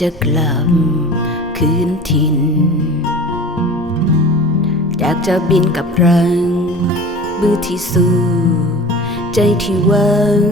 จะกลับคืนถิ่น อยากจะบินกับรังมือที่สู้ใจที่หวัง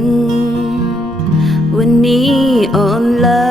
วันนี้อ่อนล้า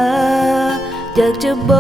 อยากจะโบ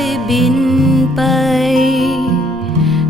ยบินไป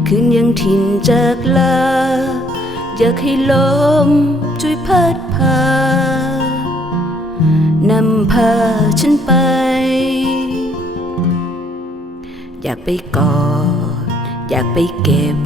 คืนยังถิ่นจากลา อยากให้ลมช่วยพัดพา นำพาฉันไป อยากไปกอด อยากไปเก็บ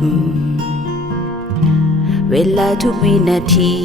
เวลาทุกวินาที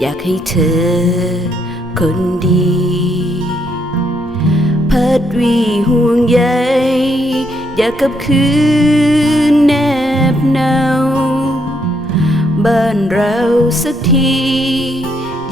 อยากให้เธอคนดี พัดวีห่วงใยอยากกับคืนแนบเนา บ้านเราสักที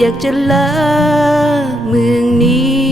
อยากจะลาเมืองนี้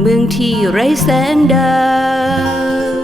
เมืองที่ไร้แสงดาว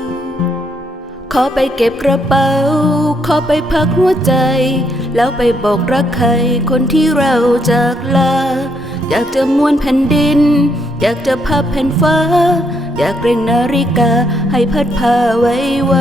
ขอไปเก็บกระเป๋า ขอไปพักหัวใจ แล้วไปบอกรักใครคนที่เราจากลา อยากจะม้วนแผ่นดิน อยากจะพับแผ่นฟ้า อยากเร่งนาฬิกาให้พัดพาไว้ไว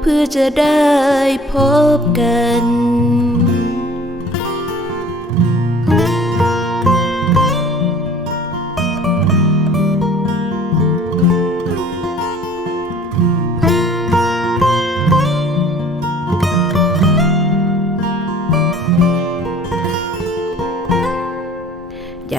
เพื่อจะได้พบกัน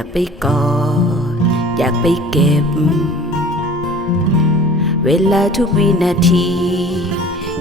ากไปกอดอยากไปเก็บ เวลาทุกวินาที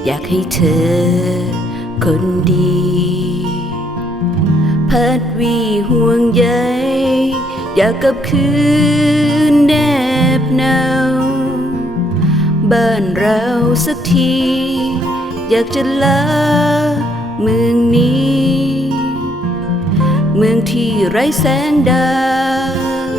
อยากให้เธอ คนดี พัดวีห่วงใยอยากกับคืนแนบเนาบ้านเราสักที อยากจะลาเมืองนี้ เมืองที่ไร้แสงดาว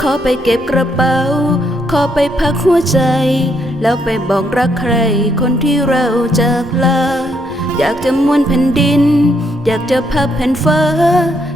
ขอไปเก็บกระเป๋า ขอไปพักหัวใจ แล้วไปบอกรักใคร คนที่เราจากลา อยากจะม้วนแผ่นดิน อยากจะพับแผ่นฟ้า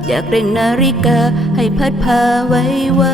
อยากเร่งนาฬิกาให้พัดพาไว้ไว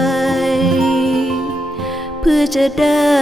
เพื่อจะได้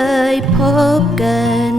พบกัน